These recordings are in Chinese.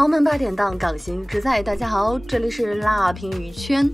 豪门八点档，港星之在。大家好，这里是辣评娱圈。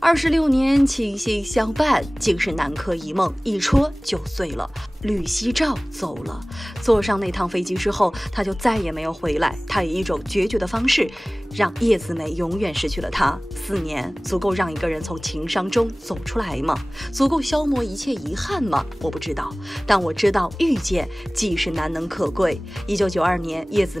二十六年倾心相伴，竟是南柯一梦，一戳就碎了。吕希照走了，坐上那趟飞机之后，他就再也没有回来。他以一种决绝的方式，让叶子梅永远失去了他。四年足够让一个人从情伤中走出来吗？足够消磨一切遗憾吗？我不知道，但我知道遇见既是难能可贵。一九九二年，叶子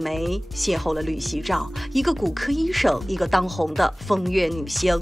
梅邂逅了吕希照，一个骨科医生，一个当红的风月女星，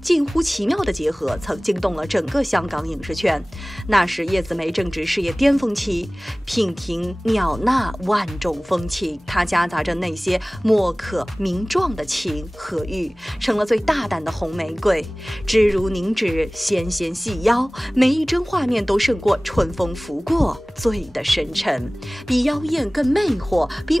近乎奇妙的结合，曾惊动了整个香港影视圈。那时，叶子梅正值事业巅。巅峰期，娉婷袅娜万种风情，它夹杂着那些莫可名状的情和欲，成了最大胆的红玫瑰。枝如凝脂，纤纤细腰，每一帧画面都胜过春风拂过，醉的深沉，比妖艳更魅惑，比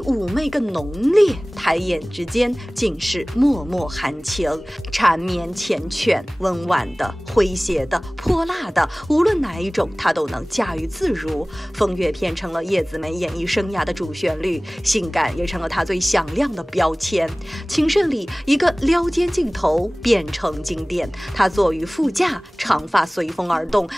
妩媚更浓烈。抬眼之间，尽是脉脉含情，缠绵缱绻，温婉的、诙谐的、泼辣的，无论哪一种，他都能驾驭自如。风月片成了叶子梅演艺生涯的主旋律，性感也成了她最响亮的标签。情圣里一个撩肩镜头变成经典，她坐于副驾，长发随风而动，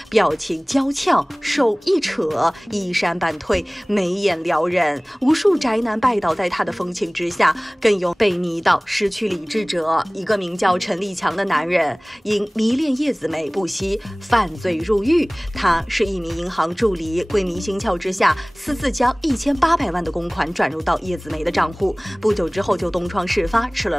表情娇俏，手一扯，衣衫半退，眉眼撩人，无数宅男拜倒在她的风情之下，更有被迷到失去理智者。一个名叫陈立强的男人，因迷恋叶子梅不惜犯罪入狱，他是一名银行助理。鬼迷心窍之下，私自将一千八百万的公款转入到叶子梅的账户，不久之后就东窗事发，吃了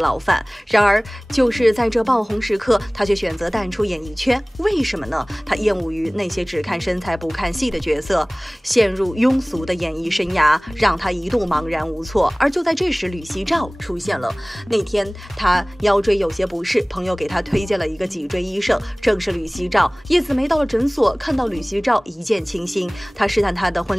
牢饭。然而，就是在这爆红时刻，他却选择淡出演艺圈，为什么呢？他厌恶于那些只看身材不看戏的角色，陷入庸俗的演艺生涯，让他一度茫然无措。而就在这时，吕希照出现了。那天他腰椎有些不适，朋友给他推荐了一个脊椎医生，正是吕希照。叶子梅到了诊所，看到吕希照，一见倾心。他试探他的婚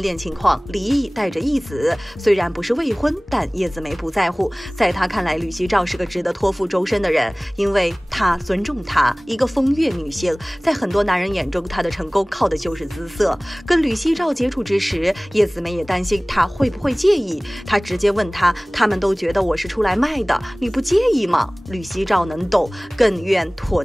恋情况，离异带着义子，虽然不是未婚，但叶子梅不在乎。在他看来，吕希照是个值得托付终身的人，因为他尊重她，一个风月女性。在很多男人眼中，她的成功靠的就是姿色。跟吕希照接触之时，叶子梅也担心他会不会介意，她直接问他：“他们都觉得我是出来卖的，你不介意吗？”吕希照能懂，更愿妥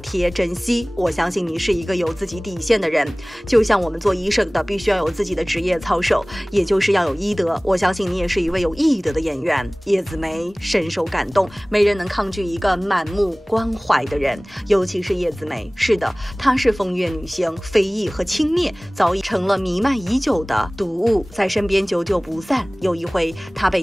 帖珍惜。我相信你是一个有自己底线的人，就像我们做医生的，必须要有自。己的职业操守，也就是要有医德。我相信你也是一位有义德的演员。叶子梅深受感动，没人能抗拒一个满目关怀的人，尤其是叶子梅。是的，她是风月女星，非议和轻蔑早已成了弥漫已久的毒物，在身边久久不散。有一回，她被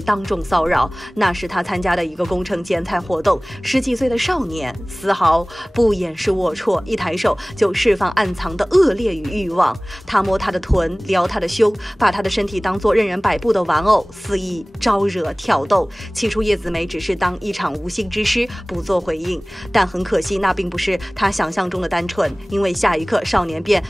当众骚扰，那是她参加的一个工程剪彩活动，十几岁的少年丝毫不掩饰龌龊，一抬手就释放暗藏的恶劣与欲望。他摸她的臀，撩。他的胸，把他的身体当做任人摆布的玩偶，肆意招惹挑逗。起初，叶子梅只是当一场无心之失，不做回应。但很可惜，那并不是他想象中的单纯，因为下一刻，少年便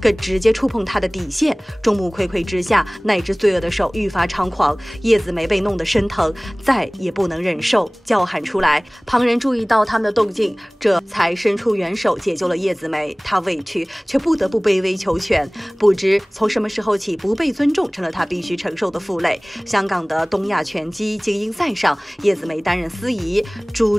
更直接触碰他的底线。众目睽睽之下，那只罪恶的手愈发猖狂。叶子梅被弄得生疼，再也不能忍受，叫喊出来。旁人注意到他们的动静，这才伸出援手解救了叶子梅。他委屈，却不得不卑微求全。不知从什么时候起。不被尊重成了他必须承受的负累。香港的东亚拳击精英赛上，叶子梅担任司仪，朱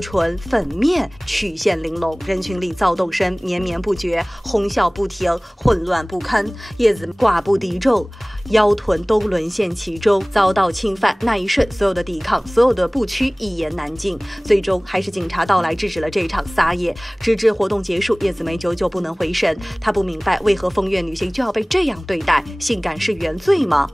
唇粉面，曲线玲珑，人群里躁动声绵绵不绝，哄笑不停，混乱不堪。叶子寡不敌众，腰臀都沦陷其中，遭到侵犯。那一瞬，所有的抵抗，所有的不屈，一言难尽。最终，还是警察到来制止了这场撒野。直至活动结束，叶子梅久久不能回神。她不明白，为何风月女性就要被这样对待？性感是。原罪吗？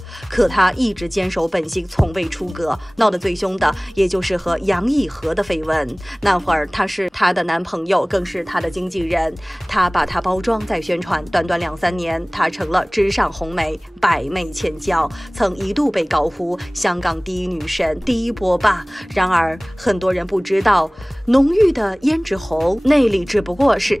可他一直坚守本心，从未出格。闹得最凶的，也就是和杨以和的绯闻。那会儿他是她的男朋友，更是她的经纪人。他把她包装在宣传，短短两三年，她成了纸上红梅，百媚千娇，曾一度被高呼香港第一女神、第一波霸。然而，很多人不知道，浓郁的胭脂红内里只不过是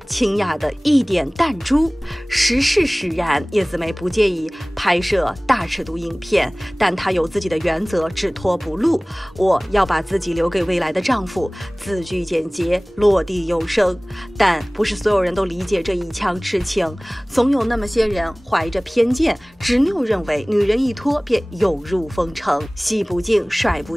清雅的一点淡珠。时势使然，叶子梅不介意拍。拍摄大尺度影片，但她有自己的原则，只拖不露。我要把自己留给未来的丈夫，字句简洁，落地有声。但不是所有人都理解这一腔痴情，总有那么些人怀着偏见，执拗认为。女人一脱便有入风城，戏不尽，甩不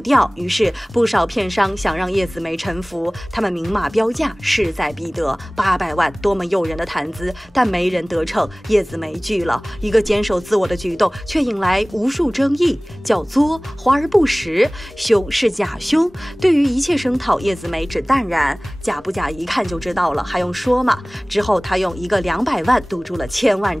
掉。于是不少片商想让叶子梅臣服，他们明码标价，势在必得，八百万，多么诱人的谈资！但没人得逞，叶子梅拒了。一个坚守自我的举动，却引来无数争议，叫作，华而不实，凶是假凶。对于一切声讨，叶子梅只淡然，假不假，一看就知道了，还用说吗？之后他用一个两百万堵住了千万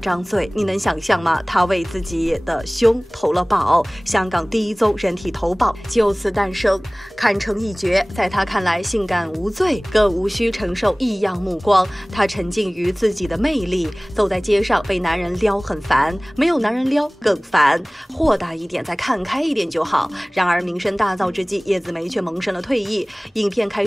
张嘴，你能想象吗？他为自己的胸投了保，香港第一宗人体投保就此诞生，堪称一绝。在他看来，性感无罪，更无需承受异样目光。他沉浸于自己的魅力，走在街上被男人撩很烦，没有男人撩更烦。豁达一点，再看开一点就好。然而名声大噪之际，叶子梅却萌生了退役。影片开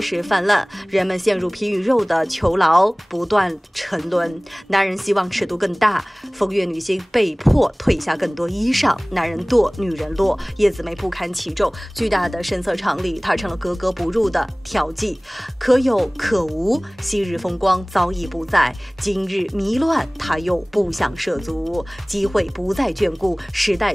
始泛滥，人们陷入皮与肉的囚牢，不断沉沦。男人希望尺度更大，风月女星被迫褪下更多衣裳。男人堕，女人落，叶子梅不堪其重，巨大的声色场里，她成了格格不入的调剂。可有可无，昔日风光早已不在，今日迷乱，她又不想涉足。机会不再眷顾，时代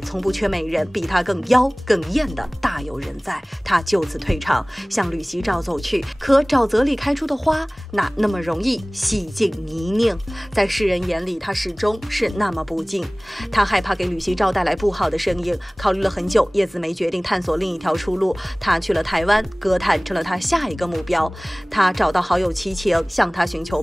从不缺美人，比她更妖更艳的大有人在。她就此退场，向吕熙照走去。可沼泽里开出的花，哪那么容易洗净泥泞？在世人眼里，他始终是那么不敬。他害怕给吕西照带来不好的声音，考虑了很久，叶子梅决定探索另一条出路。她去了台湾，歌坛成了她下一个目标。她找到好友齐晴，向他寻求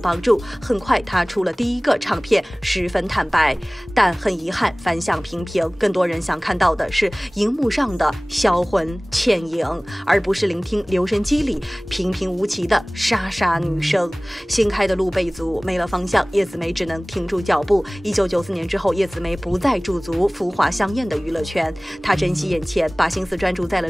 帮助。很快，她出了第一个唱片，十分坦白，但很遗憾，反响平平。更多人想看到的是荧幕上的销魂倩影，而不是聆听留声机里平平无奇的沙沙女声。新开的路被阻，没了方向，叶子梅只能停住脚步。一九九四年之后，叶子梅不再驻足浮华香艳的娱乐圈，她珍惜眼前，把心思专注在了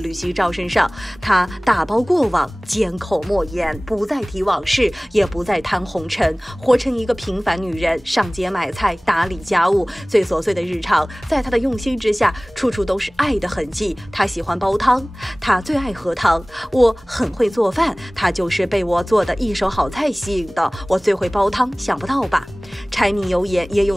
吕希照身上。她打包过往，缄口莫言，不再提往事，也不再贪红尘，活成一个平凡女人，上街买菜、打理家务，最琐碎的日常，在她的用心之下，处处都是爱的痕迹。她喜欢煲汤，她最爱喝汤。我很会做饭，她就是被我做的一手好菜吸引的。我最会煲汤，想不到吧？柴米油盐也有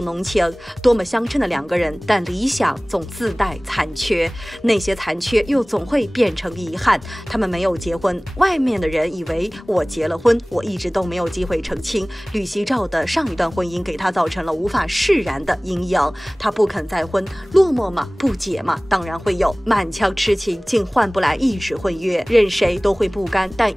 浓情，多么相称的两个人，但理想总自带残缺，那些残缺又总会变成遗憾。他们没有结婚，外面的人以为我结了婚，我一直都没有机会澄清。吕熙照的上一段婚姻给他造成了无法释然的阴影，他不肯再婚，落寞吗？不解吗？当然会有，满腔痴情竟换不来一纸婚约，任谁都会不甘，但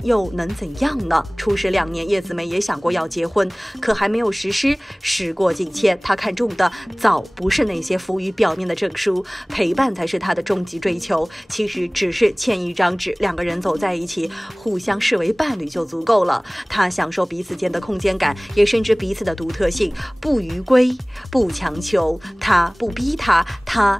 又能怎样呢？初识两年，叶子梅也想过要结婚，可还没有实施。时过境迁，他看中的早不是那些浮于表面的证书，陪伴才是他的终极追求。其实只是欠一张纸，两个人走在一起，互相视为伴侣就足够了。他享受彼此间的空间感，也深知彼此的独特性。不逾规，不强求，他不逼他，他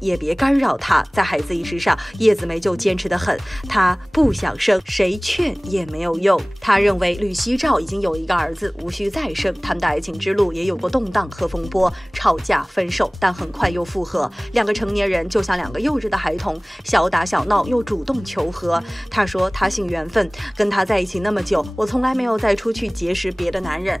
也别干扰他。在孩子一事上，叶子梅就坚持得很，他不想生，谁劝也没有用。他认为吕希照已经有一个儿子，无需再生。他们的爱情之路也有过动荡和风波，吵架、分手，但很快又复合。两个成年人就像两个幼稚的孩童，小打小闹又主动求和。他说他信缘分，跟他在一起那么久，我从来没有再出去结识别的男人。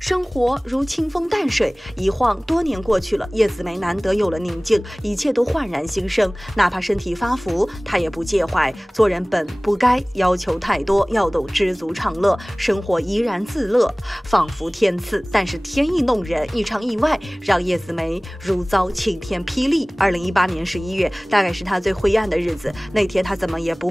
生活如清风淡水，一晃多年过去了，叶子梅难得有了宁静，一切都焕然新生。哪怕身体发福，她也不介怀。做人本不该要求太多，要懂知足常乐，生活怡然自乐，仿佛天赐。但是天意弄人，一场意外让叶子梅如遭晴天霹雳。二零一八年十一月，大概是她最灰暗的日子。那天她怎么也不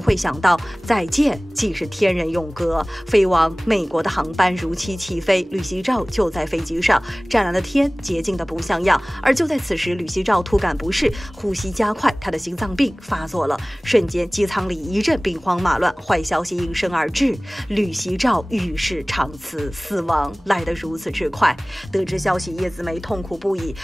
会想到，再见既是天人永隔。飞往美国的航班如期起飞，吕希照就在飞机上，湛蓝的天洁净的不像样。而就在此时，吕希照突感不适，呼吸加快，他的心脏病发作了。瞬间，机舱里一阵兵荒马乱，坏消息应声而至：吕希照与世长辞，死亡来得如此之快。得知消息，叶子梅痛苦不已，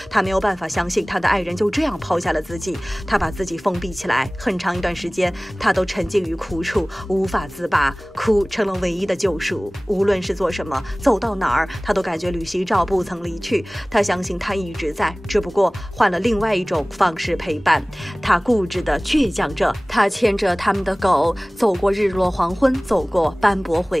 她没有办法相信她的爱人就这样抛下了自己。她把自己封闭起来，很长一段时间，她都沉浸于苦楚，无法自拔，哭成了唯一的救赎。无论是做什么，走到哪儿，她都感觉吕希照不曾离去。她相信他一直在，只不过换了另外一种方式陪伴。她固执的倔强着，她牵着他们的狗，走过日落黄昏，走过斑驳回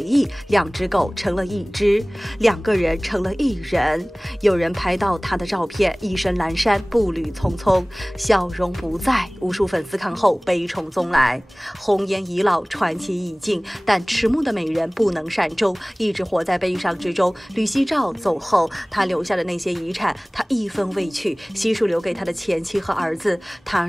忆，两只狗成了一只，两个人成了一人。有人拍到他的照片，一身蓝衫，步履匆匆，笑容不在。无数粉丝看后悲从中来，红颜已老，传奇已尽，但迟暮的美人不能善终，一直活在悲伤之中。吕希照走后，他留下的那些遗产，他一分未取。悉数留给他的前妻和儿子，他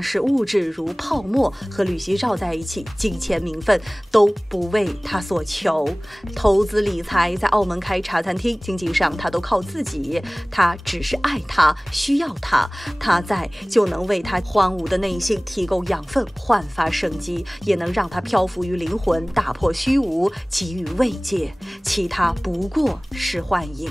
是物质如泡沫，和吕希照在一起，金钱名分都不为他所求。投资理财，在澳门开茶餐厅，经济上他都靠自己。他只是爱他，需要他，他在就能为他荒芜的内心提供养分，焕发生机，也能让他漂浮于灵魂，打破虚无，给予慰藉。其他不过是幻影。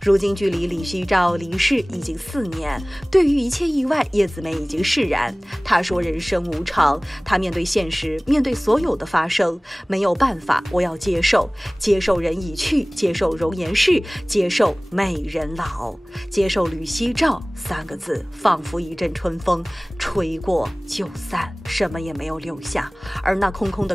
如今距离李希照离世已经四年。对于一切意外，叶子梅已经释然。她说：“人生无常，她面对现实，面对所有的发生，没有办法，我要接受，接受人已去，接受容颜逝，接受美人老，接受吕希照三个字，仿佛一阵春风，吹过就散，什么也没有留下。而那空空的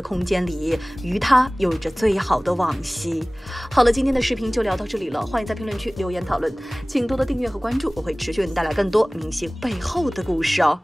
空间里，与他有着最好的往昔。好了，今天的视频就聊到这里了，欢迎在评论区留言讨论，请多多订阅和关注，我会持续为你带来更多。明星背后的故事哦。